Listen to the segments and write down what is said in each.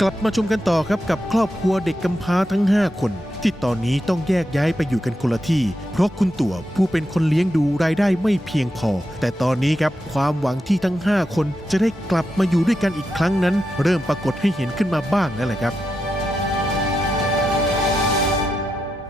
กลับมาชมกันต่อครับกับครอบครัวเด็กกำพร้าทั้ง 5 คน ที่ตอนนี้ต้องแยกย้ายไปอยู่กันคนละที่ เพราะคุณตัวผู้เป็นคนเลี้ยงดูรายได้ไม่เพียงพอ แต่ตอนนี้ครับความหวังที่ทั้ง 5 คนจะได้กลับมาอยู่ด้วยกันอีกครั้งนั้น เริ่มปรากฏให้เห็นขึ้นมาบ้างนั่นแหละครับ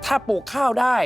ถ้าปลูกข้าวได้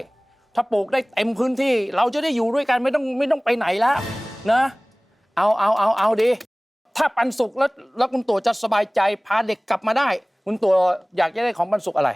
ถ้าปลูกได้เต็มพื้นที่ เราจะได้อยู่ด้วยกันไม่ต้องไม่ต้องไปไหนแล้วนะ เอาเอาเอาเอาดี ถ้าปันสุกแล้วแล้วคุณตัวจะสบายใจพาเด็กกลับมาได้ คุณตัวอยากจะได้ของปันสุกอะไร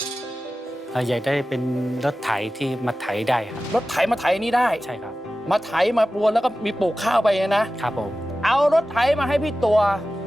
เอ่ออยากได้เป็นรถไถที่มาไถได้ครับ รถไถมาไถนี่ได้ ใช่ครับ มาไถมาปรวนแล้วก็มีปลูกข้าวไปนะครับผม เอารถไถมาให้พี่ตัว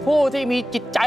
ผู้ที่มีจิตใจ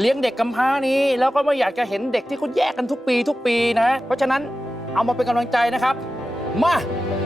เลี้ยงเด็กกำพร้านี้ แล้วก็ไม่อยากจะเห็นเด็กที่เขาแยกกันทุกปีทุกปีนะ เพราะฉะนั้นเอามาเป็นกำลังใจนะครับ มา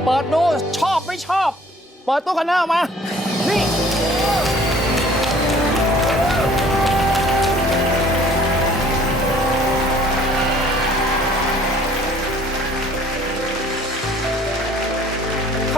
เปิดดูชอบไม่ชอบ เปิดตู้คอนเนอร์มา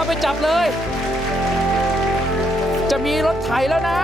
ไปจับเลย จะมีรถไถแล้วนะ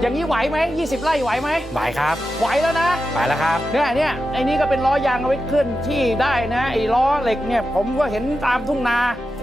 อย่างนี้ไหวไหม20 ไร่ไหวไหมไหวครับ ไหวแล้วนะไหวแล้วครับ เนี่ยเนี่ยไอ้นี่ก็เป็นล้อยางเอาไว้เคลื่อนที่ได้นะ ไอ้ล้อเหล็กเนี่ย ผมก็เห็นตามทุ่งนา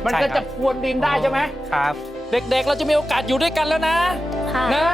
มันใช่ครัก็บจะพรวนดินได้ใช่ไหม ครับ เด็กๆ เราจะมีโอกาสอยู่ด้วยกันแล้วนะ ค่ะ นะ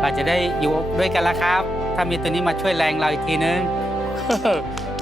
เราจะได้อยู่ด้วยกันแล้วครับ ถ้ามีตัวนี้มาช่วยแรงเราอีกทีนึง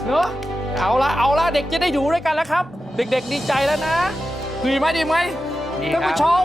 เนอะ เอาละเอาละเด็กจะได้อยู่ด้วยกันแล้วครับ เด็ก ๆ ดีใจแล้วนะดีไหมดีไหมดีท่านครับผู้ชม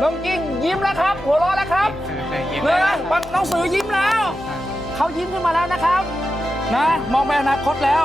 น้องกิ้งยิ้มแล้วครับ หัวเราะแล้วครับยิ้มเนได้อะปังน้องสือยิ้มแล้วเขายิ้มขึ้นมาแล้วนะครับ นะ มองไปอนาคตแล้ว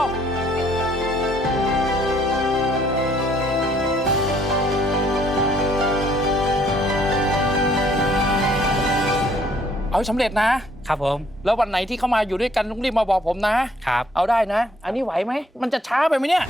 เอาให้สำเร็จนะ ครับผม แล้ววันไหนที่เข้ามาอยู่ด้วยกันต้องรีบมาบอกผมนะ ครับ เอาได้นะ อันนี้ไหวไหม มันจะช้าไปไหมเนี่ย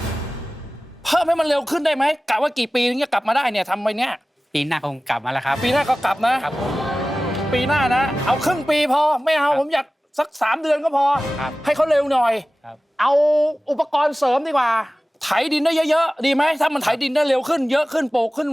เพิ่มให้มันเร็วขึ้นได้ไหมกะว่ากี่ปีถึงจะกลับมาได้เนี่ยทำไปเนี่ย ปีหน้าคงกลับมาแล้วครับ ปีหน้าก็กลับนะ ครับผม ปีหน้านะ เอาครึ่งปีพอ ไม่เอาครับผมอยากสักสามเดือนก็พอ ครับให้เขาเร็วหน่อย ครับ เอาอุปกรณ์เสริมดีกว่า ไถดินได้เยอะๆ ดีไหม ถ้ามันไถดินได้เร็วขึ้น เยอะขึ้น โปกขึ้น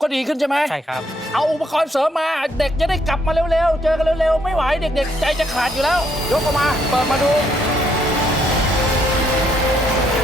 ก็ดีขึ้นใช่ไหม ใช่ครับ เอาอุปกรณ์เสริมมา เด็กจะได้กลับมาเร็วๆ เจอกันเร็วๆ ไม่ไหวเด็กๆ ใจจะขาดอยู่แล้ว ยกออกมา เปิดมาดู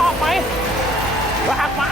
ออกไหมลากมา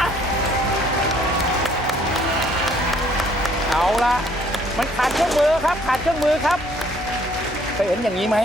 เอาละมันขาดเครื่องมือครับ ขาดเครื่องมือครับเคยเห็นอย่างนี้ไหม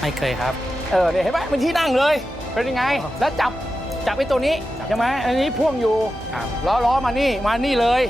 ไม่เคยครับ เออเนี่ยเห็นไหมเป็นที่นั่งเลย เป็นยังไง แล้วจับจับไอ้ตัวนี้จับใช่ไหมอันนี้พ่วงอยู่ครับล้อล้อมานี่มานี่เลย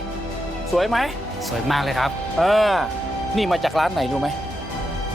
สวยไหม สวยมากเลยครับ เออนี่มาจากร้านไหนรู้ไหม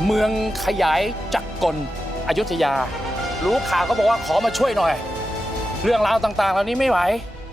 เมืองขยายจักรกลอยุธยา รู้ข่าวก็บอกว่าขอมาช่วยหน่อย เรื่องราวต่างๆ เหล่านี้ไม่ไหว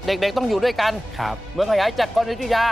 เด็กๆต้องอยู่ด้วยกัน ครับ เมืองขยายจักรกลอยุธยา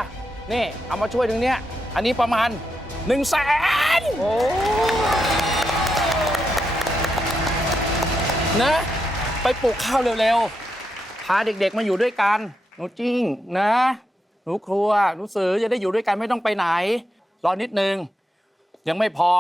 นี่เอามาช่วยตรงเนี้ย อันนี้ประมาณ1นึ่งแสนโอ้นะ ไปปลูกข้าวเร็วๆ พาเด็กๆมาอยู่ด้วยกัน หนูจิ้งนะห นูครัวหนูสือจะได้อยู่ด้วยกันไม่ต้องไปไหน รอนิดนึง ยังไม่พอ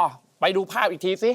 ไปดูภาพอีกทีสิ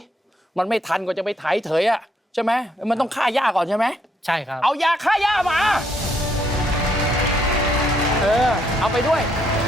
มันไม่ทันก็จะไปไถเถยอะใช่ไหมมันต้องฆ่าหญ้าก่อนใช่ไหมใช่ครับ เอายาฆ่าหญ้ามาเออเอาไปด้วย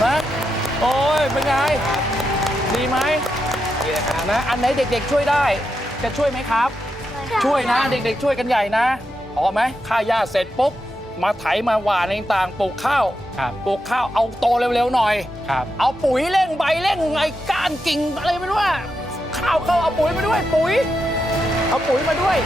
นะโอ้ยเป็นไงดีไหมดีครับนะอันไหนเด็กๆช่วยได้ จะช่วยไหมครับ ช่วยนะเด็กๆช่วยกันใหญ่นะพอไหมฆ่าหญ้าเสร็จปุ๊บ มาไถมาหว่านอะไรต่างๆปลูกข้าวครับปลูกข้าวเอาโตเร็วๆหน่อย ครับ เอาปุ๋ยเร่งใบเร่งไอ้ก้านกิ่งอะไรไม่รู้อะข้าวเข้าเอาปุ๋ยมาด้วยปุ๋ย เอาปุ๋ยมาด้วย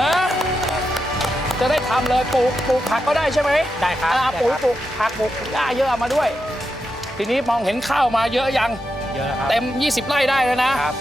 นะ จะได้ทำเลยปลูกปลูกผักก็ได้ใช่ไหมได้ครับอ่าได้ปุ๋ยครับ ปลูกผักปลูกหญ้าเยอะเอามาด้วย ทีนี้มองเห็นข้าวมาเยอะยังเยอะแล้วครับเต็ม 20 ไร่ได้แล้วนะ ครับ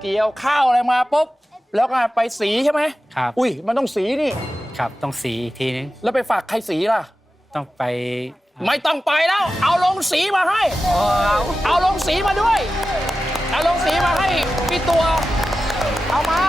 เกี่ยวข้าวอะไรมาปุ๊บแล้วก็ไปสีใช่ไหมครับ อุ้ยมันต้องสีนี่ ครับ ต้องสีอีกทีนึง แล้วไปฝากใครสีล่ะ ต้องไป ไม่ต้องไปแล้ว เอาลงสีมาให้ เอาลงสีมาด้วย เอาลงสีมาให้พี่ตัว เอามา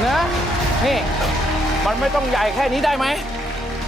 เนะนี่ มันไม่ต้องใหญ่แค่นี้ได้ไหม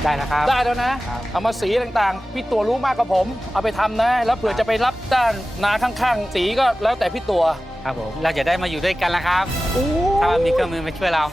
ได้แล้วครับ ได้แล้วนะ ครับ เอามาสีต่างๆ พี่ตัวรู้มากกว่าผม เอาไปทำนะ แล้วเผื่อจะไปรับด้านนาข้างๆ สีก็แล้วแต่พี่ตัวครับผม เราจะได้มาอยู่ด้วยกันแล้วครับโอ้ถ้ามีเครื่องมือมาช่วยเรา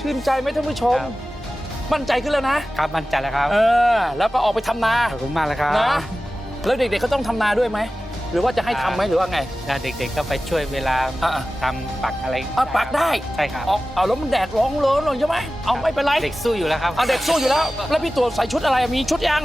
ชื่นใจไหมท่านผู้ชม ครับ มั่นใจขึ้นแล้วนะ ครับมั่นใจแล้วครับเออ แล้วก็ออกไปทำนา ขอบคุณมากเลยครับนะ แล้วเด็กๆเขาต้องทำนาด้วยไหม หรือว่าจะให้ทำไหมหรือว่าไง แล้วเด็กๆก็ไปช่วยเวลาอะ ทำปักอะไรอะปักได้ ใช่ครับเอาเอาแล้วมันแดดร้องเลยหน่อยใช่ไหมเอาไม่เป็นไรเด็กสู้อยู่แล้วครับเอาเด็กสู้อยู่แล้ว แล้วพี่ตัวใส่ชุดอะไรมีชุดยัง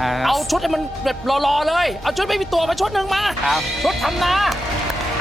อ่าเอาชุดให้มันแบบรอๆเลย เอาชุดไม่มีตัวมาชุดหนึ่งมา ครับชุดทำนา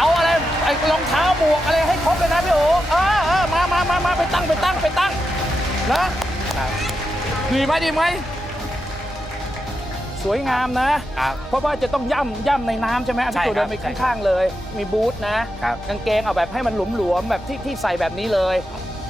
เอาอะไรไอ้รองเท้าบวกอะไรให้ครบเลยนะพี่โอเออเออมามามามาไปตั้งไปตั้งไปตั้งนะครับดีไหมดีไหมสวยงามนะครับเพราะว่าจะต้องย่ำย่ำในน้ำใช่ไหมอะใช่พี่ตัวครัเดิบนไปใช่ครับข้างๆเลย มีบูทนะครับกางเกงเอาแบบให้มันหลวมๆแบบที่ที่ใส่แบบนี้เลย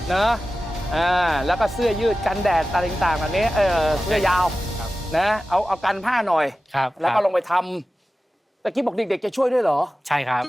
เนอะอ่าแล้วก็เสื้อยืดกันแดดอะไรต่างๆแบบนี้เออเสื้อยาวครับนะเอาเอากันผ้าหน่อยครับแล้วก็ลงไปทำแต่กี้บอกเด็กๆจะช่วยด้วยเหรอ ใช่ครับ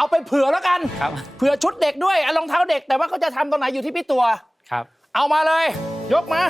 เอาไปเผื่อแล้วกัน ครับ เผื่อชุดเด็กด้วยอะรองเท้าเด็ก แต่ว่าเขาจะทำตอนไหนอยู่ที่พี่ตัว ครับ เอามาเลย ยกมา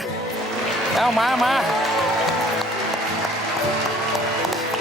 เอามามา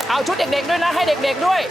เอาชุดเด็กๆด้วยนะ ให้เด็กๆด้วย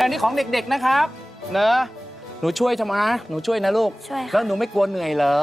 อันนี้ของเด็กๆนะครับ เนอะหนูช่วยทำไมหนูช่วยนะลูก ช่วยค่ะ แล้วหนูไม่กลัวเหนื่อยเหรอ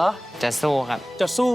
จะสู้ครับ จะสู้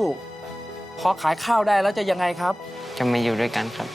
พอขายข้าวได้แล้วจะยังไงครับ จะมาอยู่ด้วยกันครับ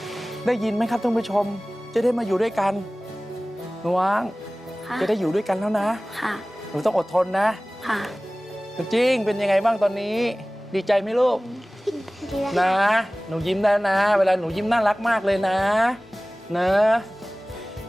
ได้ยินไหมครับท่านผู้ชม จะได้มาอยู่ด้วยกันหนูว้าง ค่ะจะได้อยู่ด้วยกันแล้วนะ ค่ะ หนูต้องอดทนนะค่ะจริงเป็นยังไงบ้างตอนนี้ ดีใจไหมลูก นะ หนูยิ้มได้นะ เวลาหนูยิ้มน่ารักมากเลยนะ นะ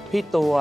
พี่ตัว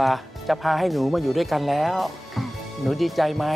จะพาให้หนูมาอยู่ด้วยกันแล้ว ค่ะ หนูดีใจไหม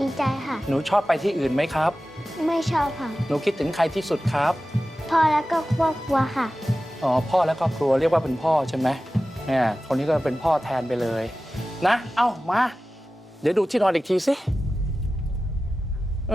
ดีใจค่ะ หนูชอบไปที่อื่นไหมครับ ไม่ชอบค่ะ หนูคิดถึงใครที่สุดครับ พ่อแล้วก็ครอบครัวค่ะ อ๋อพ่อและครอบครัวเรียกว่าเป็นพ่อใช่ไหมเนี่ยคนนี้ก็เป็นพ่อแทนไปเลย นะ เอ้ามา เดี๋ยวดูที่นอนอีกทีสิเอ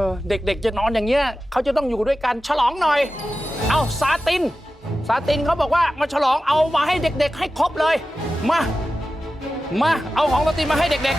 อเด็กๆจะนอนอย่างเงี้ยเขาจะต้องอยู่ด้วยกันฉลองหน่อย เอ้าซาตินซาตินเขาบอกว่ามาฉลองเอามาให้เด็ก ๆ ให้ครบเลย มา มาเอาของซาตินมาให้เด็ก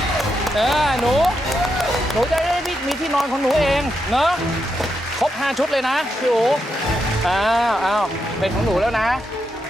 ๆ เออหนูหนูจะได้มีมีที่นอนของหนูเองเนอะครบห้าชุดเลยนะพี่โอ อ้าวอ้าวเป็นของหนูแล้วนะ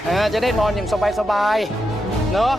เออจะได้นอนอย่างสบายๆ เนอะ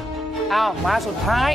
อ้าวมาสุดท้าย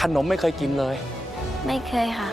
ขนมไม่เคยกินเลย ไม่เคยค่ะ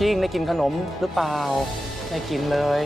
จริงได้กินขนมหรือเปล่า ไม่กินเลย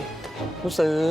รู้สือ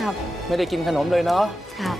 ครับ ไม่ได้กินขนมเลยเนาะ ครับ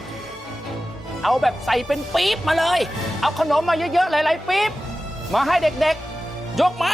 เอาแบบใส่เป็นปี๊บมาเลย เอาขนมมาเยอะๆ หลายๆ ปี๊บ มาให้เด็กๆ ยกมา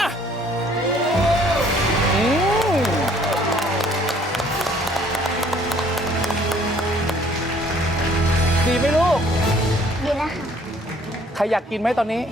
รอยากกินไหมตอนนี้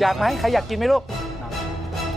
อยากไหมใครอยากกินไหมลูก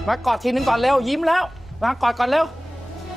มากอดทีนึงก่อนเร็วยิ้มแล้ว มากอดก่อนเร็ว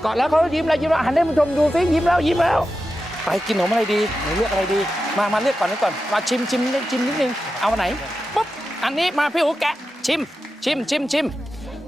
กอดแล้วเขายิ้มแล้วยิ้มแล้วหันให้ผู้ชมดูสิยิ้มแล้วยิ้มแล้ว ไปกินขนมอะไรดีหนูเลือกอะไรดี มามาเลือกก่อนนึกก่อนมาชิมชิมชิมนิดนึงเอาอันไหนปุ๊บอันนี้มาพี่อูแกะชิม ชิมชิมชิม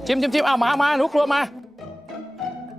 ชิมชิมชิมเอามามาหนูครัวมา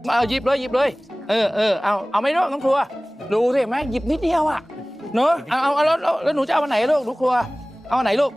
มาเอาหยิบเลยหยิบเลย เออเออเอาเอาไหม่ลูกน้องครัว ดูสิเห็นไหมหยิบนิดเดียวอะเนอะเอาเอาเอาแล้วแล้วแล้วหนูจะเอาอันไหนลูกหนูครัว เอาอันไหนลูก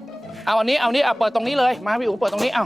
เอาอันนี้ เอานี้เอาเปิดตรงนี้เลย มาพี่อู๋เปิดตรงนี้ เอา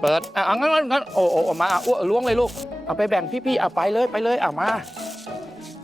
เปิดอะเอางั้นงั้นงั้นโอ้โอ้มาอ้วล้วงเลยลูก เอาไปแบ่งพี่ๆเอาไปเลย ไปเลยเอามา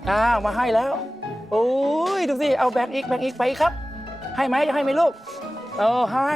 อ้าวมาให้แล้ว โอ้ย ดูสิ เอาแบ่งอีก แบ่งอีกไปครับ ให้ไหมให้ไหมลูก เออ ให้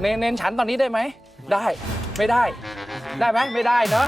เน้นเน้นฉันตอนนี้ได้ไหม ได้ ไม่ได้ ได้ไหม ไม่ได้เนาะ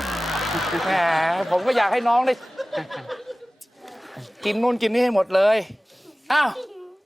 แหม ผมก็อยากให้น้องได้ กินนู่นกินนี่ให้หมดเลย อ้าว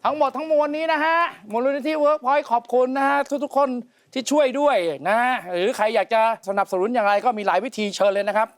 ทั้งหมดทั้งมวลนี้นะฮะมูลนิธิเวิร์กพอยต์ขอบคุณนะฮะทุกๆคนที่ช่วยด้วยนะฮะหรือใครอยากจะสนับสนุนอย่างไรก็มีหลายวิธีเชิญเลยนะครับ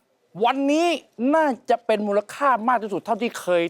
วันนี้น่าจะเป็นมูลค่ามากที่สุดเท่าที่เคย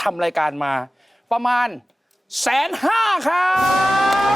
ทำรายการมา ประมาณแสนห้าครับ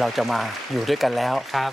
เราจะมาอยู่ด้วยกันแล้ว ครับ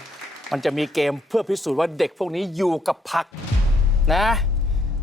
มันจะมีเกมเพื่อพิสูจน์ว่าเด็กพวกนี้อยู่กับผักนะ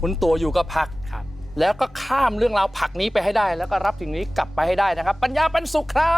คุณตัวอยู่กับผัก ครับ แล้วก็ข้ามเรื่องราวผักนี้ไปให้ได้ แล้วก็รับสิ่งนี้กลับไปให้ได้นะครับ ปัญญาเป็นสุขครั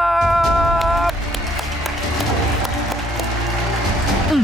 บอื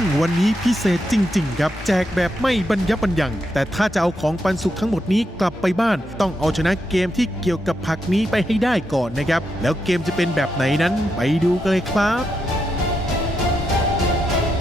มวันนี้พิเศษจริง ๆ ครับ แจกแบบไม่บรรยับบรรยัง แต่ถ้าจะเอาของปันสุขทั้งหมดนี้กลับไปบ้าน ต้องเอาชนะเกมที่เกี่ยวกับผักนี้ไปให้ได้ก่อนนะครับ แล้วเกมจะเป็นแบบไหนนั้นไปดูกันเลยครับ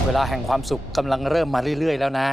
เวลาแห่งความสุขกำลังเริ่มมาเรื่อย ๆ แล้วนะ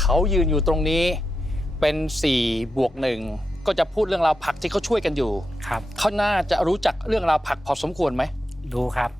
เขายืนอยู่ตรงนี้ เป็น4บวกหนึ่งก็จะพูดเรื่องราวผักที่เขาช่วยกันอยู่ครับเขาน่าจะรู้จักเรื่องราวผักพอสมควรไหมดูครับ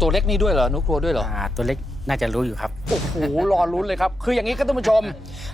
ตัวเล็กนี่ด้วยเหรอหนูครัวด้วยเหรออ่าตัวเล็กน่าจะรู้อยู่ครับโอ้โหรอลุ้นเลยครับ คืออย่างนี้ครับท่านผู้ชม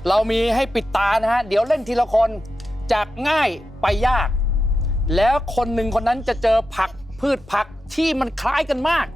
เรามีให้ปิดตานะฮะเดี๋ยวเล่นทีละคนจากง่ายไปยาก แล้วคนหนึ่งคนนั้นจะเจอผักพืชผักที่มันคล้ายกันมาก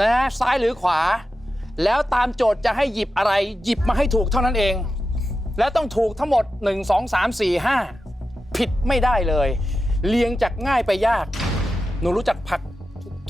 นะฮะซ้ายหรือขวา แล้วตามโจทย์จะให้หยิบอะไร หยิบมาให้ถูกเท่านั้นเอง แล้วต้องถูกทั้งหมด 1 2 3 4 5 ผิดไม่ได้เลย เรียงจากง่ายไปยาก หนูรู้จักผัก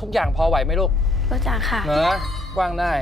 ทุกอย่างพอไหวไหมลูกรู้จักค่ะนะว่างได้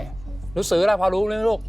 รู้สือละพอรู้ไหมลูก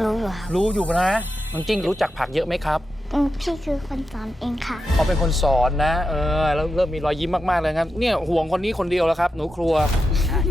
รู้อยู่ครับรู้อยู่นะน้องจิ้งรู้จักผักเยอะไหมครับอืมพี่คือคนสอนเองค่ะเขาเป็นคนสอนนะ เออ แล้วเริ่มมีรอยยิ้มมากๆเลยครับ เนี่ยห่วงคนนี้คนเดียวแล้วครับ หนูครัว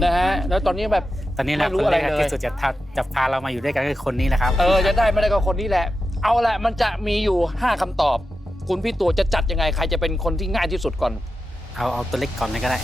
นะฮะ แล้วตอนนี้แบบ ตอนนี้แหละไม่รู้คนแรกอะไรเลย ที่สุดจะทาจะพาเรามาอยู่ด้วยกันก็คือคนนี้แหละครับ เออจะได้ไม่ได้ก็คนนี้แหละ เอาละมันจะมีอยู่ 5คำตอบ คุณพี่ตัวจะจัดยังไง ใครจะเป็นคนที่ง่ายที่สุดก่อน เอาเอาตัวเล็กก่อนเลยก็ได้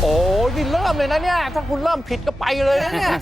โอ้ยนี่เริ่มเลยนะเนี่ย ถ้าคุณเริ่มผิดก็ไปเลยนะเนี่ย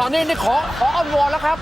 ตอนนี้นี่ขอขอออนวอนแล้วครับ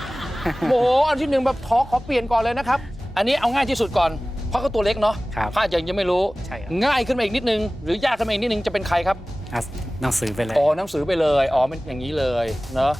โอ้โหอันที่หนึ่งแบบขอขอเปลี่ยนก่อนเลยนะครับ อันนี้เอาง่ายที่สุดก่อน เพราะก็ตัวเล็กเนาะครับพลาดยังยังไม่รู้ ใช่ครับ ง่ายขึ้นมาอีกนิดนึง หรือยากขึ้นมาอีกนิดนึงจะเป็นใครครับ เอาหนังสือไปเลยอ๋อหนังสือไปเลย อ๋อมันอย่างนี้เลย เนาะ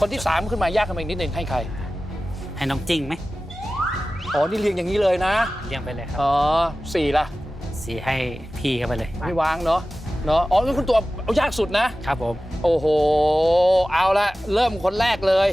คนที่สามขึ้นมายากขึ้นมาอีกนิดนึงให้ใคร ให้น้องจิ้งไหม อ๋อ นี่เรียงอย่างนี้เลยนะเลี้ยงไปเลยครับอ๋อสี่ละสีให้พี่เข้าไปเลยไม่วางเนาะเนาะอ๋องั้นคุณตัวเอายากสุดนะ ครับผม โอ้โห เอาละเริ่มคนแรกเลย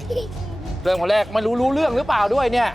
เริ่มคนแรกไม่รู้รู้เรื่องหรือเปล่าด้วยเนี่ย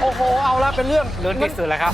โอ้โห เอาละเป็นเรื่องลุ้นที่สุดแล้วครับ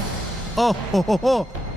โอ้โห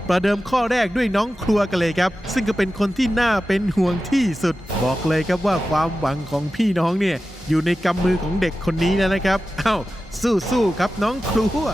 ประเดิมข้อแรกด้วยน้องครัวกันเลยครับ ซึ่งก็เป็นคนที่น่าเป็นห่วงที่สุด บอกเลยครับว่าความหวังของพี่น้องเนี่ยอยู่ในกำมือของเด็กคนนี้แล้วนะครับอ้าว สู้ๆครับน้องครัว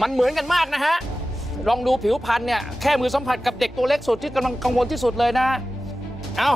มันเหมือนกันมากนะฮะ ลองดูผิวพรรณเนี่ย แค่มือสัมผัสกับเด็กตัวเล็กสุดที่กำลังกังวลที่สุดเลยนะ เอา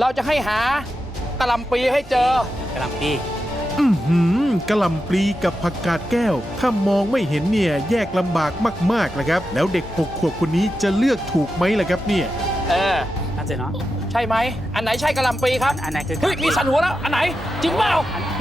เราจะให้หากะหล่ำปีให้เจอกำลังพี่อือหือกะหล่ำปลีกับผักกาดแก้ว ถ้ามองไม่เห็นเนี่ยแยกลำบากมากๆนะครับ แล้วเด็กหกขวบคนนี้จะเลือกถูกไหมล่ะครับเนี่ย เออ น่าจะเนาะ ใช่ไหม อันไหนใช่กะหล่ำปีครับอันไหนคือเฮ้ยมีสันหัวแล้ว อันไหน จริงเปล่า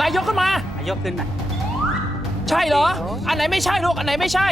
นายยกขึ้นมา อะยกขึ้นหน่อย ใช่เหรอ อันไหนไม่ใช่ลูก อันไหนไม่ใช่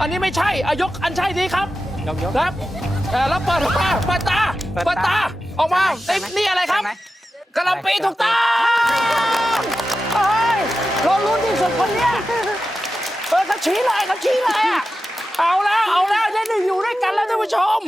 อันนี้ไม่ใช่อายกอันใช่สิครับ ยกยก ครับเอ่อแล้วเปิดออกมาเปิดตาเปิดเปิดตา ตา ออกมาใช่ไหมนี่อะไรครับใช่ไหม กะหล่ำปีถูกต้องเฮ้ยเรารู้ที่สุดคนเนี้ยเออเขาชี้เลยเขาชี้เลยอะเอาแล้ว เอาแล้วได้ได้อยู่ด้วยกันแล้วท่านผู้ชม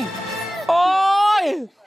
โอ้ย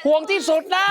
ห่วงที่สุดนะ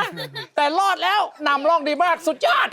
แต่รอดแล้วนำร่องดีมากสุดยอด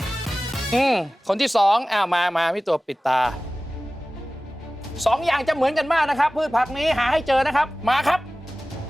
อืมคนที่สองอ้าวมามาพี่ตัวปิดตาสองอย่างจะเหมือนกันมากนะครับ พืชผักนี้หาให้เจอนะครับ มาครับ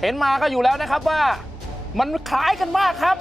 เห็นมาก็อยู่แล้วนะครับว่า มันคล้ายกันมากครับ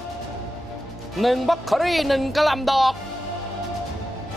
หนึ่งบล็อกโคลี่หนึ่งกระหลำดอก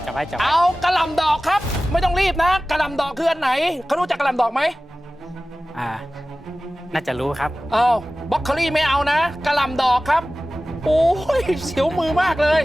จับไว้จับไว้เอากระหลำดอกครับ ไม่ต้องรีบนะกระหลำดอกคืออันไหนเขารู้จักกระหลำดอกไหมอ่า น่าจะรู้ครับเอาบล็อกโคลี่ไม่เอานะกระหลำดอกครับ โอ้ยเสียวมือมากเลย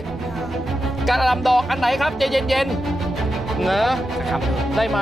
กระหลำดอกอันไหนครับใจเย็นๆเนอะนะครับ ได้ไหม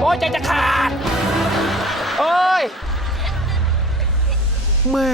โอ้ยใจจะขาด เอ้ย แม่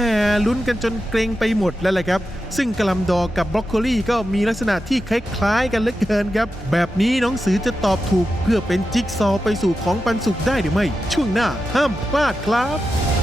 ลุ้นกันจนเกรงไปหมดแล้วแหละครับ ซึ่งกะหล่ำดอกกับบรอกโคลีก็มีลักษณะที่คล้ายๆกันเหลือเกินครับ แบบนี้น้องสือจะตอบถูกเพื่อเป็นจิ๊กซอว์ไปสู่ของปันสุขได้หรือไม่ ช่วงหน้าห้ามพลาดครับ